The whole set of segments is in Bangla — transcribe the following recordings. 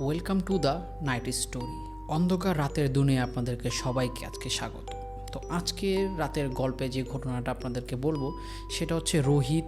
Welcome to the night story অন্ধকার রাতের দুনিয়া আপনাদেরকে সবাইকে আজকে স্বাগত। তো আজকের রাতের গল্পে যে ঘটনাটা আপনাদেরকে বলব, সেটা হচ্ছে রোহিত,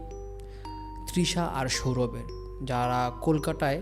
তৃষা আর সৌরভের, যারা কলকাতায়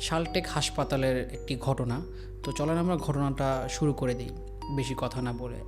শালটেক হাসপাতালের একটি ঘটনা। তো চলেন আমরা ঘটনাটা শুরু করে দিই, বেশি কথা না বলে।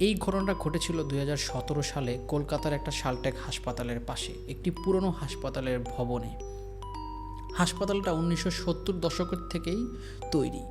এই ঘটনাটা ঘটেছিল দুই হাজার সতেরো সালে কলকাতার একটা শালটেক হাসপাতালের পাশে, একটি পুরনো হাসপাতালের ভবনে। হাসপাতালটা উনিশশো সত্তর দশকের থেকেই তৈরি,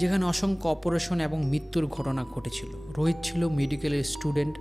যেখানে অসংখ্য অপারেশন এবং মৃত্যুর ঘটনা ঘটেছিল। রোহিত ছিল মেডিকেলের স্টুডেন্ট,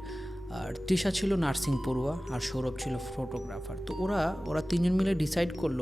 আর তৃষা ছিল নার্সিং পড়ুয়া, আর সৌরভ ছিল ফটোগ্রাফার। তো ওরা ওরা তিনজন মিলে ডিসাইড করল,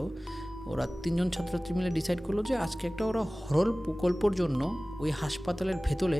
ওরা তিনজন ছাত্রছাত্রী মিলে ডিসাইড করল যে আজকে একটা ওরা হরল প্রকল্পর জন্য ওই হাসপাতালের ভেতরে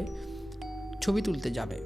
ছবি তুলতে যাবে।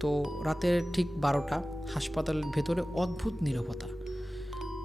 তো রাতের ঠিক বারোটা, হাসপাতালের ভেতরে অদ্ভুত নীরবতা।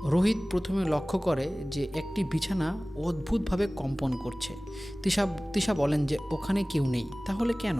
রোহিত প্রথমে লক্ষ্য করে যে একটি বিছানা অদ্ভুতভাবে কম্পন করছে। তিশা তিশা বলেন যে, ওখানে কেউ নেই, তাহলে কেন?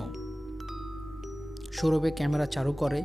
সৌরভে ক্যামেরা চালু করে,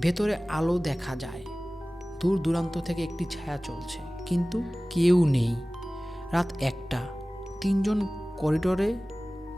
ভেতরে আলো দেখা যায়। দূর দূরান্ত থেকে একটি ছায়া চলছে, কিন্তু কেউ নেই। রাত একটা, তিনজন করিডোরে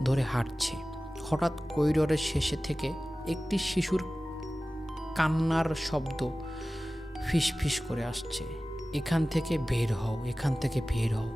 ধরে হাঁটছে। হঠাৎ করিডোরের শেষে থেকে একটি শিশুর কান্নার শব্দ ফিস ফিস করে আসছে। এখান থেকে বের হও, এখান থেকে বের হও।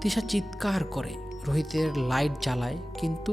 তিশা চিৎকার করে, রোহিতের লাইট জ্বালায়, কিন্তু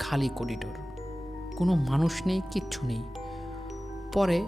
খালি করিডোর। কোনো মানুষ নেই, কিচ্ছু নেই। পরে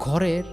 ঘরের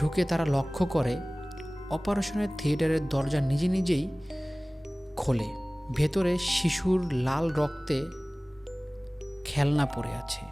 ঢুকে তারা লক্ষ্য করে, অপারেশনের থিয়েটারের দরজা নিজে নিজেই খোলে। ভেতরে শিশুর লাল রক্তে খেলনা পড়ে আছে,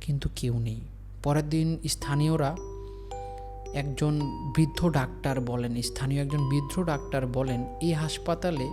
কিন্তু কেউ নেই। পরের দিন স্থানীয়রা একজন বৃদ্ধ ডাক্তার বলেন, স্থানীয় একজন বৃদ্ধ ডাক্তার বলেন, এই হাসপাতালে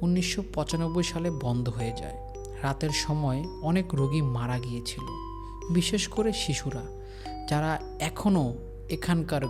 উনিশশো পঁচানব্বই সালে বন্ধ হয়ে যায়। রাতের সময় অনেক রোগী মারা গিয়েছিল, বিশেষ করে শিশুরা, যারা এখনও এখানকার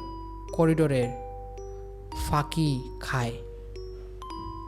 করিডোরের ফাঁকি খায়।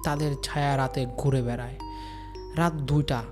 তাদের ছায়া রাতে ঘুরে বেড়ায়। রাত দুইটা,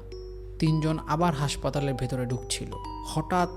তিনজন আবার হাসপাতালের ভেতরে ঢুকছিল। হঠাৎ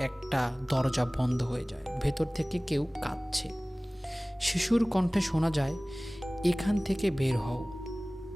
একটা দরজা বন্ধ হয়ে যায়, ভেতর থেকে কেউ কাঁদছে। শিশুর কণ্ঠে শোনা যায়, এখান থেকে বের হও,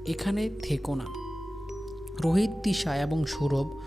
এখানে থেকো না। রোহিত, তিশা এবং সৌরভ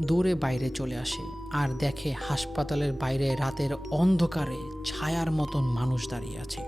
দৌড়ে বাইরে চলে আসে আর দেখে হাসপাতালের বাইরে রাতের অন্ধকারে ছায়ার মতন মানুষ দাঁড়িয়ে আছে।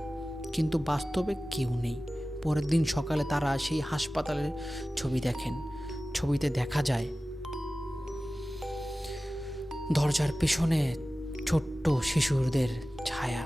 কিন্তু বাস্তবে কেউ নেই। পরের দিন সকালে তারা সেই হাসপাতালের ছবি দেখেন। ছবিতে দেখা যায় দরজার পেছনে ছোট্ট শিশুদের ছায়া,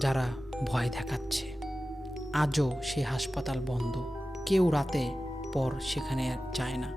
যারা ভয় দেখাচ্ছে। আজও সেই হাসপাতাল বন্ধ। কেউ রাতে পর সেখানে যায় না।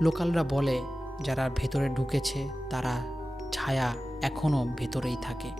লোকালরা বলে, যারা ভেতরে ঢুকেছে, তারা ছায়া এখনও ভেতরেই থাকে।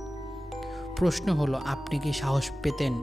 প্রশ্ন হলো, আপনি কি সাহস পেতেন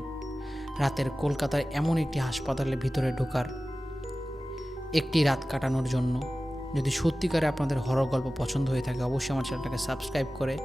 রাতের কলকাতার এমন একটি হাসপাতালের ভিতরে ঢোকার? একটি রাত কাটানোর জন্য। যদি সত্যিকারে আপনাদের হরর গল্প পছন্দ হয়ে থাকে, অবশ্যই আমার চ্যানেলটাকে সাবস্ক্রাইব করে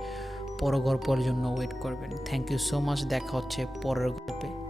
পর গল্পের জন্য ওয়েট করবেন। থ্যাংক ইউ সো মাচ দেখা হচ্ছে পরের গল্পে।